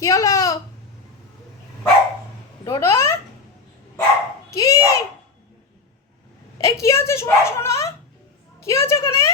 কি হলো? ডোডো? কি? এই কি হচ্ছে শোনো শোনো। কি হচ্ছে ওখানে?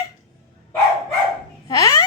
হ্যাঁ।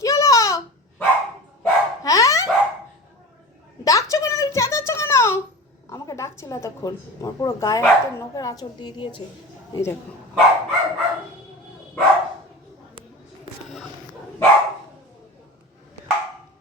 কি হলো? হ্যাঁ? ডাকছো কেন? তুমি চেঁচাচ্ছ কেন? আমাকে ডাকছিল এতক্ষণ। আমার পুরো গায়ে হাতের নখের আঁচড় দিয়ে দিয়েছে। এই দেখো।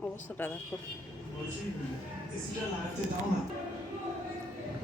অবস্থাটা দেখো।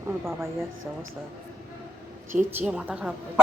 আমার বাবাই আসছে, অবস্থা চেঁচিয়ে মাথা খারাপ করে।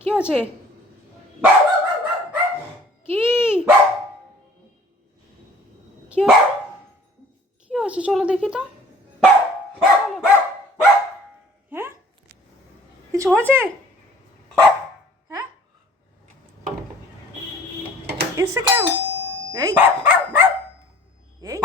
কি হয়েছে? কি? কি হয়েছে? চলো দেখি তো। চলো। কিছু হয়েছে? হ্যাঁ? এসে কেউ এই এই,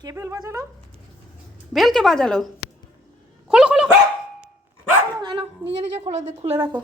কে বেল বাজালো? বেল কে বাজালো? খোলো খোলো। না নিজে নিজে খোলো খুলে রাখো।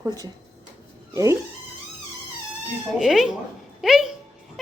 খুলছে। এই এই এই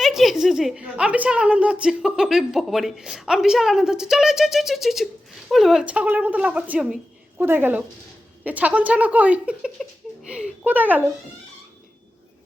এই কি এসেছে? আমি বিশাল আনন্দ হচ্ছে, ওরে বাবারে। আমি বিশাল আনন্দ হচ্ছে। চলো, চু চু চু চু চু। বলে ছাগলের মতো লাফাচ্ছি আমি। কোথায় গেল? এ ছাগল ছানা কই? কোথায় গেল?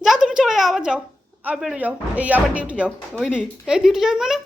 যাও তুমি চলে যাও আবার যাও। আর বেরো যাও। এই আবার ডিউটি যাও। ওই রে এই ডিউটি যাও মানে?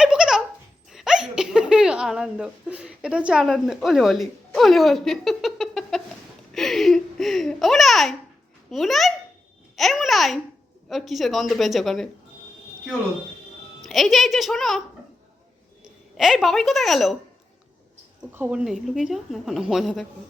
এই বুকে দাও। এই আনন্দ। এটা হচ্ছে আনন্দ। ওলে ওলি ওলে ওলি। মুনাই মুনাই? এই মুনাই ওর কিসের গন্ধ পেয়েছে ওখানে? কি হলো? এই যে এই যে শোনো। এই বাবাই কোথায় গেল? খবর নেই। লুকিয়ে যাও। না না, মজা দেখো।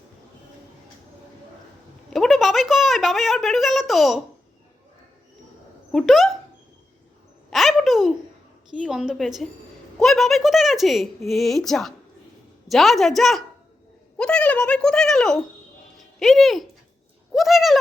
এবারে বাবাই কই? বাবাই আর বেরু গেল তো। পুটু? এই পুটু, কি গন্ধ পেয়েছে? কই, বাবাই কোথায় গেছে? এই যা যা যা যা। কোথায় গেল, বাবাই? কোথায় গেল? এই রে, কোথায় গেল?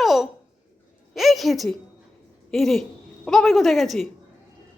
এই খেয়েছি। এই রে, ও বাবাই কোথায় গেছে?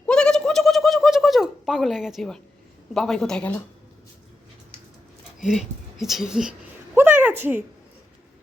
কোথায় গেছে? খোঁজো খোঁজো খোঁজো খোঁজো খোঁজো। পাগল হয়ে গেছে এবার। বাবাই কোথায় গেল? কোথায় গেছে?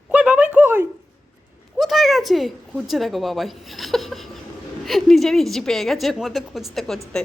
কই বাবাই, কই? কোথায় গেছে? খুঁজছে দেখো বাবাই। নিজের হিজি পেয়ে গেছে এর মধ্যে খুঁজতে খুঁজতে।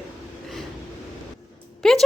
পেয়েছ?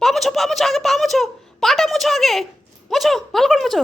পা মুছো পা মুছো আগে, পা মুছো। পাটা মুছো আগে। মুছো, ভালো করে মুছো।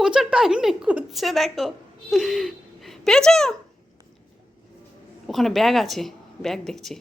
মোছার টাইম নেই, খুঁজছে দেখো। পেয়েছ? ওখানে ব্যাগ আছে ব্যাগ দেখছি।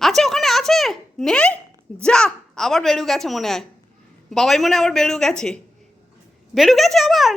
আছে ওখানে, আছে? নেই? যা, আবার বেরু গেছে মনে হয়। বাবাই মনে হয় আবার বেরু গেছে। বেরু গেছে আবার?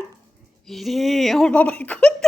রে আমার বাবাই খুঁজতে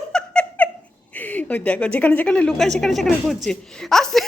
ওই দেখো যেখানে যেখানে লুকায় সেখানে সেখানে খুঁজছে আসছে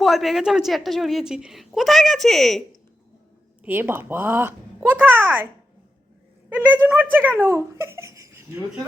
ভয় পেয়ে গেছে আমি চেয়ারটা সরিয়েছি। কোথায় গেছে? এ বাবা কোথায়? এ লেজু নড়ছে কেন? কি হচ্ছে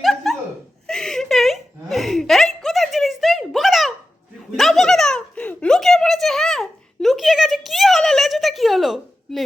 গেছিল এই এই কোথায় ছিলিস তুই বোকা দাও দাও বোকা দাও লুকিয়ে পড়েছে হ্যাঁ লুকিয়ে গেছে কি হলো লেজুতে কি হলো লে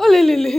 ও লে লে লে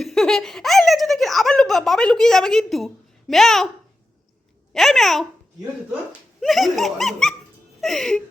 এই লেজুতে কি আবার লু- বাবাই লুকিয়ে যাবে কিন্তু ম্যাও এই ম্যাও কি হয়েছে তোর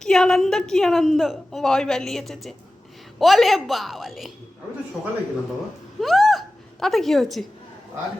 কি আনন্দ কি আনন্দ এসেছে ওলে বাবালে। আমি তো সকালে গেলাম বাবা। তাতে কি হচ্ছে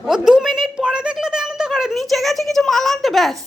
ও দু মিনিট পরে দেখলে তো আনন্দ করে নিচে গেছে কিছু মাল আনতে ব্যাস।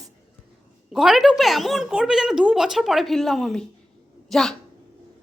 ঘরে ঢুকবে এমন করবে যেন দু বছর পরে ফিরলাম আমি। যা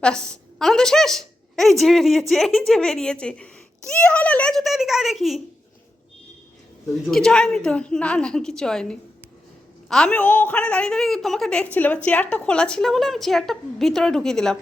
ব্যাস আনন্দ শেষ? এই যে বেরিয়েছে এই যে বেরিয়েছে। কি হলো লেজুতে এদিকে আয় দেখি। কিছু হয়নি তো? না না কিছু হয়নি। আমি ও ওখানে দাঁড়িয়ে দাঁড়িয়ে তোমাকে দেখছিল এবার চেয়ারটা খোলা ছিল বলে আমি চেয়ারটা ভিতরে ঢুকিয়ে দিলাম।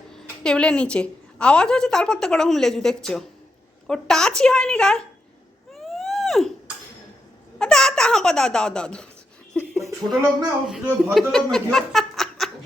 টেবিলের নিচে। আওয়াজ হচ্ছে তারপর তো ওরকম লেজু দেখছ? ও টাচই হয়নি গায়ে। দাও দাও হাঁপা দাও দাও দাও। ছোট লোক না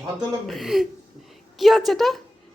ভদ্রলোক নাকি কি হচ্ছে এটা?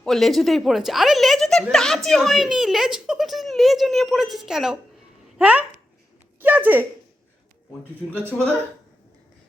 ও লেজুতেই পড়েছে। আরে লেজুতে টাচই হয়নি। লেজু লেজু নিয়ে পড়েছিস কেন? হ্যাঁ? কি আছে? পঞ্চু চুলকাচ্ছে বোধ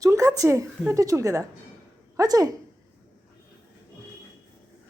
চুল খাচ্ছে একটু চুলকে দা। হয়েছে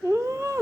উম।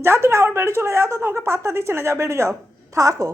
যাও তুমি আবার বেড়ে চলে যাও তো তোমাকে পাত্তা দিচ্ছে না যাও বেড়ে যাও। থাকো।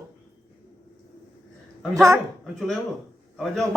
থাক। আমি চলে যাব?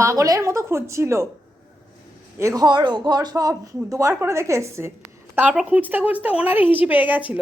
পাগলের মতো খুঁজছিল। এ ঘর ও ঘর সব দুবার করে দেখে এসছে। তারপর খুঁজতে খুঁজতে ওনারই হিসি পেয়ে গেছিল।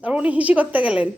তারপর উনি হিসি করতে গেলেন।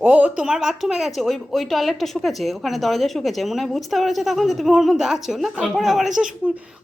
ও তোমার বাথরুমে গেছে? ওই ওই টয়লেটটা শুকেছে? ওখানে দরজা শুকেছে? মনে হয় বুঝতে পেরেছে তখন যে তুমি ওর মধ্যে আছো? না তারপরে আবার এসে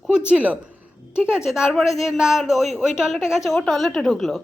খুঁজছিল। ঠিক আছে তারপরে যে না ওই ওই টয়লেটে গেছে ও টয়লেটে ঢুকলো।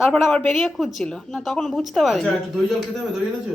তারপরে আবার বেরিয়ে খুঁজছিল। না তখন বুঝতে আচ্ছা পারিনি। একটু দই জল খেতে হবে? দই এনেছো?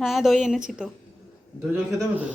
হ্যাঁ দই এনেছি তো। দই জল খেতে হবে তো?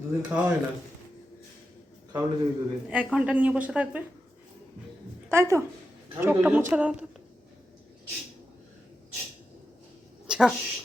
দুদিন খাওয়া হয় না। খাওয়ালে তুমি দুদিন। এক ঘণ্টা নিয়ে বসে থাকবে। তাই তো? চোখটা মুছে দাও তো।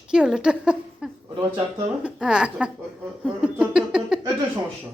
কি হলো এটা? ওটা চাপতে হবে? হ্যাঁ। এটাই সমস্যা।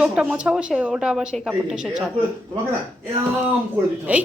চোখটা মোছাবো সে ওটা আবার সেই কাপড়টা সে চাপ তোমাকে না এরম করে দিতে হবে। এই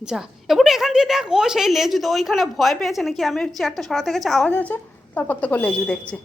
যা। এবার এখান দিয়ে দেখ ও সেই লেজু তো ওইখানে ভয় পেয়েছে নাকি? আমি চেয়ারটা সরাতে গেছে আওয়াজ আছে তারপর থেকে লেজু দেখছে।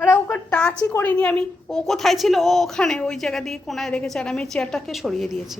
আরে ওকে টাচই করিনি আমি। ও কোথায় ছিল? ও ওখানে ওই জায়গা দিয়ে কোনায় রেখেছে। আর আমি চেয়ারটাকে সরিয়ে দিয়েছি?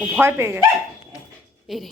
ও ভয় পেয়ে গেছে। এই রে।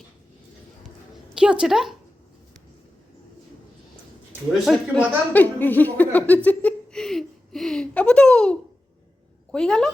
কী হচ্ছে এটা? পুতু কই গেল?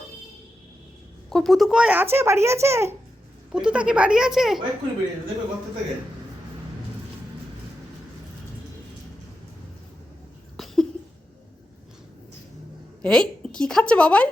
কই পুতু কই আছে? বাড়ি আছে? পুতু তাকে বাড়ি আছে। এই কি খাচ্ছে বাবাই?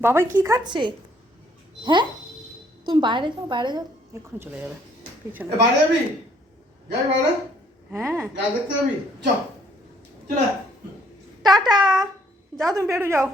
বাবাই কি খাচ্ছে? হ্যাঁ? তুমি বাইরে যাও বাইরে যাও। এক্ষুনি চলে যাবে। পিছনে বাইরে যাবি? যাবি বাইরে? হ্যাঁ। গাছ দেখতে যাবি? চ, চলে টাটা। যাও তুমি বেরো যাও।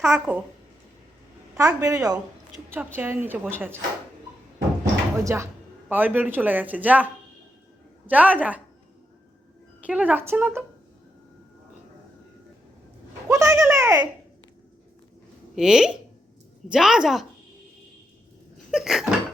থাকো। থাক বেরো যাও। চুপচাপ চেয়ারের নিচে বসে আছে। ওই যা, বাবাই বেরো চলে গেছে, যা। যা যা। কি হলো, যাচ্ছে না তো? কোথায় গেলে? এই, যা যা।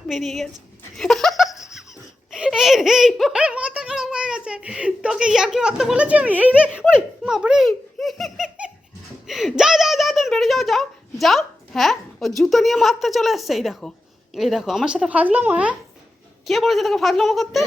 বেরিয়ে গেছে। এই রে মাথা খারাপ হয়ে গেছে। তোকে ইয়াকি মারতে বলেছি আমি, এই রে। ওই বাবরে যাও যাও যাও তুমি বেড়ে যাও যাও যাও। হ্যাঁ? ও জুতো নিয়ে মারতে চলে এসছে এই দেখো এই দেখো আমার সাথে ফাজলামো হ্যাঁ? কে বলেছে তোকে ফাজলামো করতে।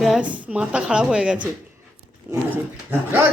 ব্যাস মাথা খারাপ হয়ে গেছে।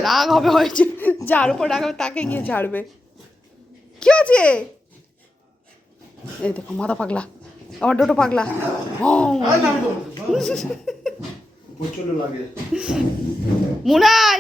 রাগ হবে হয়েছে যার উপর রাগ হবে তাকে গিয়ে ঝাড়বে। কি আছে এই দেখো মাথা পাগলা আমার ডোটো পাগলা। মুনাই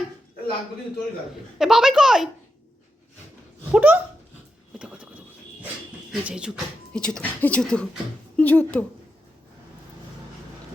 এ বাবাই কই? ফুটো? এই যে জুতো এই জুতো এই জুতো জুতো।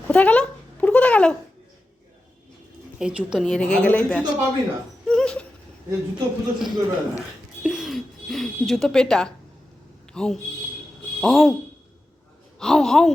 কোথায় গেল? পুরো কোথায় গেল? এই জুতো নিয়ে রেখে গেলেই জুতো পেটা। হও হাও হাও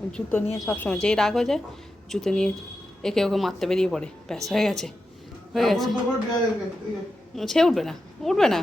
ওই জুতো নিয়ে সবসময় যেই রাগ হয়ে যায় জুতো নিয়ে একে ওকে মারতে বেরিয়ে পড়ে। ব্যাস হয়ে গেছে। হয়ে গেছে। সে উঠবে না উঠবে না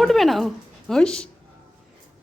উঠবে না। হইস।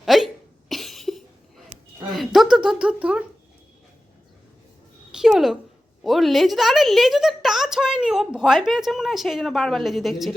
এই। ধর ধর ধর ধর ধর। কি হলো? ওর লেজুতে আরে লেজুতে টাচ হয়নি ও ভয় পেয়েছে মনে হয় সেই জন্য বারবার লেজু দেখছে।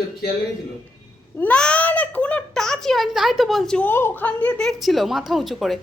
না না কোনো টাচই হয়নি তাই তো বলছি ও ওখান দিয়ে দেখছিল মাথা উঁচু করে।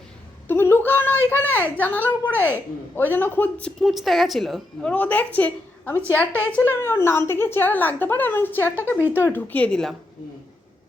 তুমি লুকাও না ওইখানে জানালার উপরে। ওই জন্য খুঁজ খুঁজতে গেছিল। এবার ও দেখছে আমি চেয়ারটা এসেছিলাম আমি ওর নামতে গিয়ে চেয়ারে লাগতে পারে আমি চেয়ারটাকে ভিতরে ঢুকিয়ে দিলাম।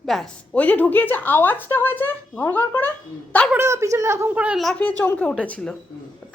ব্যাস ওই যে ঢুকিয়েছে আওয়াজটা হয়েছে ঘর ঘর করে তারপরে ও পিছনে এরকম করে লাফিয়ে চমকে উঠেছিল।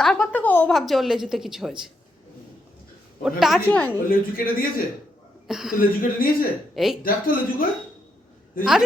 তারপর থেকে ও ভাবছে ওর লেজুতে কিছু হয়েছে। ওর টাচই হয়নি। লেজু কেটে দিয়েছে? লেজু কেটে নিয়েছে? এই। দেখ তো লেজু করে।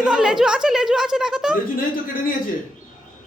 তোমার লেজু আছে লেজু আছে দেখো তো। লেজু নেই তো কেটে নিয়েছে।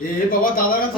এ বাবা দাদার কাছে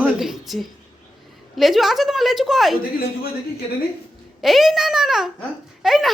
লেজু। আছে তোমার লেজু কই? দেখি লেজু করে দেখি কেটে নি। এই না না না। হ্যাঁ? এই না।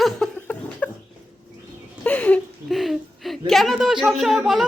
কেন কে সবসময় বলো?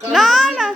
না, না।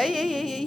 এই এই এই এই।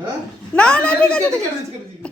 হ্যাঁ? না না ঠিক আছে কেটে কেটে দিয়েছে, কেটে দিয়েছে।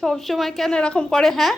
সব সময় কেন এরকম করে হ্যাঁ?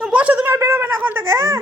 তুমি বসো তুমি আর বেরোবে না এখন থেকে হ্যাঁ?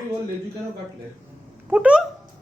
পুটু?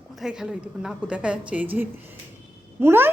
কোথায় গেল এই দেখো নাকু দেখা যাচ্ছে এই যে। মুনাই?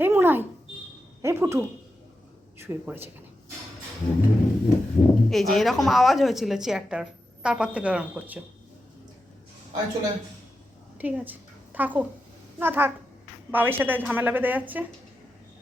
এই মুনাই এই পুটু। শুয়ে পড়েছে এই যে এরকম আওয়াজ হয়েছিল চেয়ারটার। তারপর থেকে ওরকম করছ। ঠিক আছে। থাকো। না থাক। বাবার সাথে ঝামেলা বেঁধে যাচ্ছে।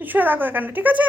শুয়ে থাকো এখানে ঠিক আছে?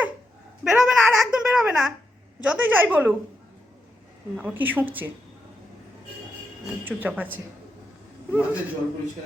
বেরোবে না আর একদম বেরোবে না। যতই যাই বলু হুম, ও কি শুঁকছে? চুপচাপ আছে। জল পরিষ্কার।